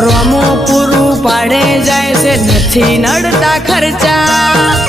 રોમો પૂરું પાડે જાય છે. નથી નડતા ખર્ચા.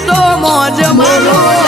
તો મોજ મારો